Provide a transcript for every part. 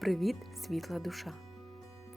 Привіт, світла душа!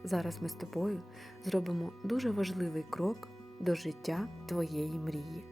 Зараз ми з тобою зробимо дуже важливий крок до життя твоєї мрії.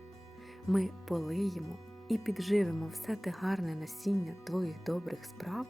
Ми полиємо і підживимо все те гарне насіння твоїх добрих справ,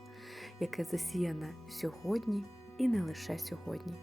яке засіяне сьогодні і не лише сьогодні.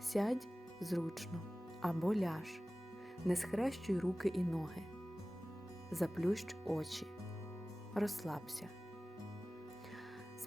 Сядь зручно або ляж, не схрещуй руки і ноги, заплющ очі, розслабся.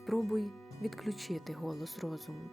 Спробуй відключити голос розуму.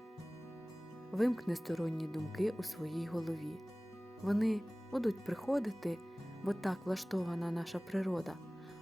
Вимкни сторонні думки у своїй голові. Вони будуть приходити, бо так влаштована наша природа,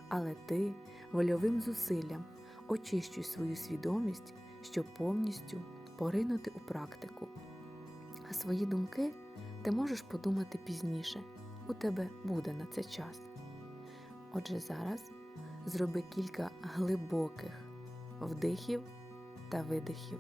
але ти вольовим зусиллям очищуй свою свідомість, щоб повністю поринути у практику. А свої думки ти можеш подумати пізніше. У тебе буде на це час. Отже, зараз зроби кілька глибоких вдихів та видихів.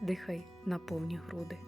Дихай на повні груди.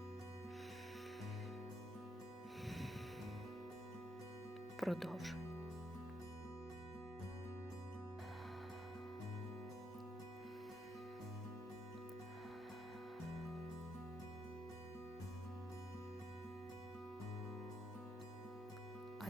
Продовжуй.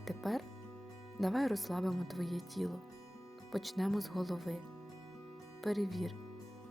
Тепер давай розслабимо твоє тіло. Почнемо з голови. Перевір,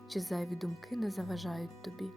чи зайві думки не заважають тобі.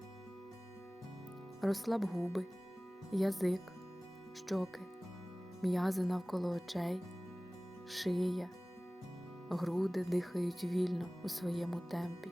Розслаб губи, язик, щоки, м'язи навколо очей, шия, груди дихають вільно у своєму темпі,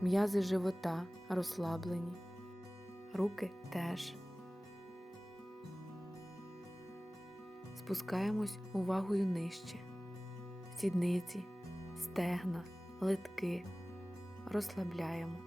м'язи живота розслаблені, руки теж. Спускаємось увагою нижче, сідниці, стегна, литки, розслабляємо.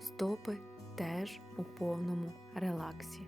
Стопи теж у повному релаксі.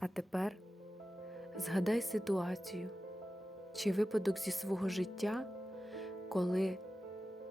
А тепер згадай ситуацію чи випадок зі свого життя, коли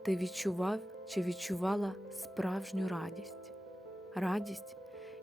ти відчував чи відчувала справжню радість, радість,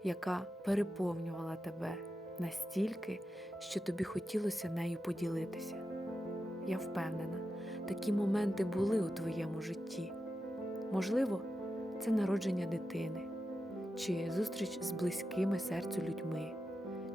яка переповнювала тебе настільки, що тобі хотілося нею поділитися. Я впевнена, такі моменти були у твоєму житті. Можливо, це народження дитини, чи зустріч з близькими серцю людьми,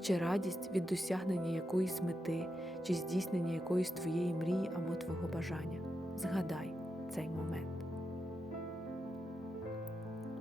чи радість від досягнення якоїсь мети, чи здійснення якоїсь твоєї мрії або твого бажання. Згадай цей момент.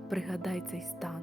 Пригадай цей стан.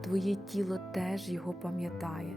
Твоє тіло теж його пам'ятає,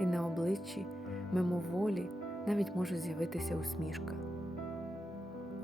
і на обличчі мимоволі навіть може з'явитися усмішка.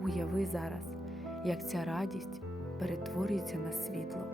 Уяви зараз, як ця радість перетворюється на світло,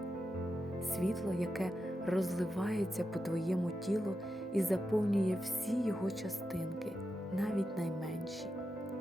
світло, яке розливається по твоєму тілу і заповнює всі його частинки, навіть найменші,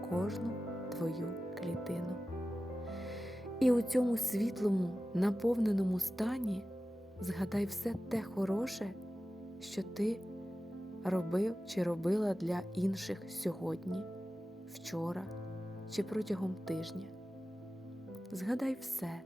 кожну твою клітину. І у цьому світлому, наповненому стані згадай все те хороше, що ти робив чи робила для інших сьогодні, вчора чи протягом тижня. Згадай все,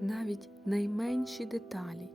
навіть найменші деталі,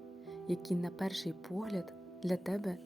які на перший погляд для тебе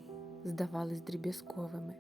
здавались дріб'язковими.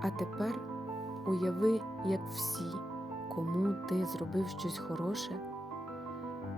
А тепер уяви, як всі, кому ти зробив щось хороше,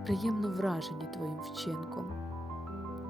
приємно вражені твоїм вчинком,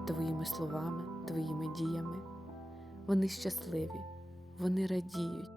твоїми словами, твоїми діями. Вони щасливі, вони радіють.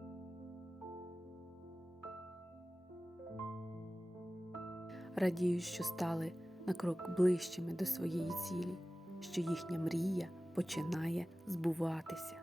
Радіють, що стали на крок ближчими до своєї цілі, що їхня мрія починає збуватися.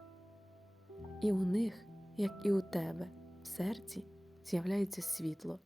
І у них як і у тебе, в серці з'являється світло,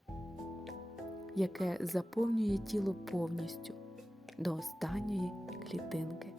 яке заповнює тіло повністю до останньої клітинки.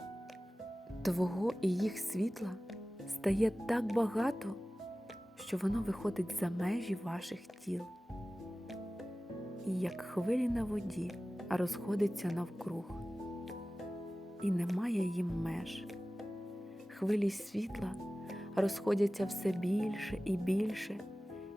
Твого і їх світла стає так багато, що воно виходить за межі ваших тіл. І як хвилі на воді, розходиться навкруг. І немає їм меж. Хвилі світла розходяться все більше і більше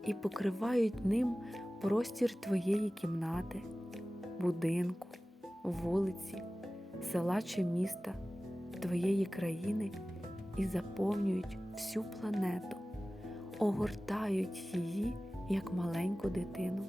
і покривають ним простір твоєї кімнати, будинку, вулиці, села чи міста, твоєї країни і заповнюють всю планету, огортають її як маленьку дитину.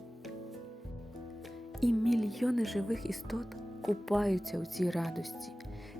І мільйони живих істот купаються у цій радості,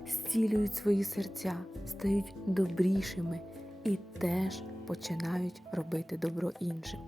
зцілюють свої серця, стають добрішими і теж починають робити добро іншим.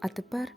А тепер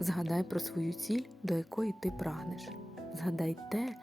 згадай про свою ціль, до якої ти прагнеш. Згадай те,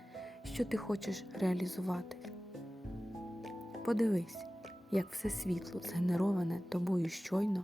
що ти хочеш реалізувати. Подивись, як все світло, згенероване тобою щойно,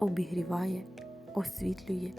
обігріває, освітлює,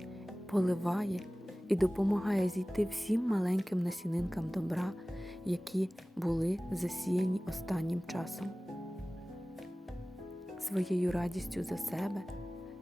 поливає і допомагає зійти всім маленьким насінинкам добра, які були засіяні останнім часом. Своєю радістю за себе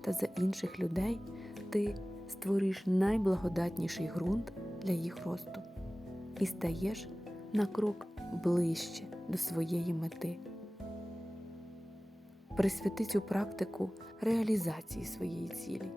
та за інших людей ти створиш найблагодатніший ґрунт для їх росту і стаєш на крок ближче до своєї мети. Присвяти цю практику реалізації своєї цілі,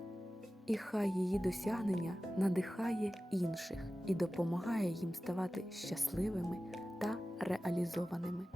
і хай її досягнення надихає інших і допомагає їм ставати щасливими та реалізованими.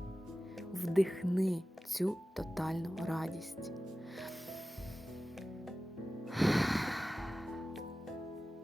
Вдихни цю тотальну радість.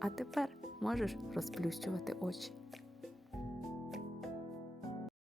А тепер можеш розплющувати очі.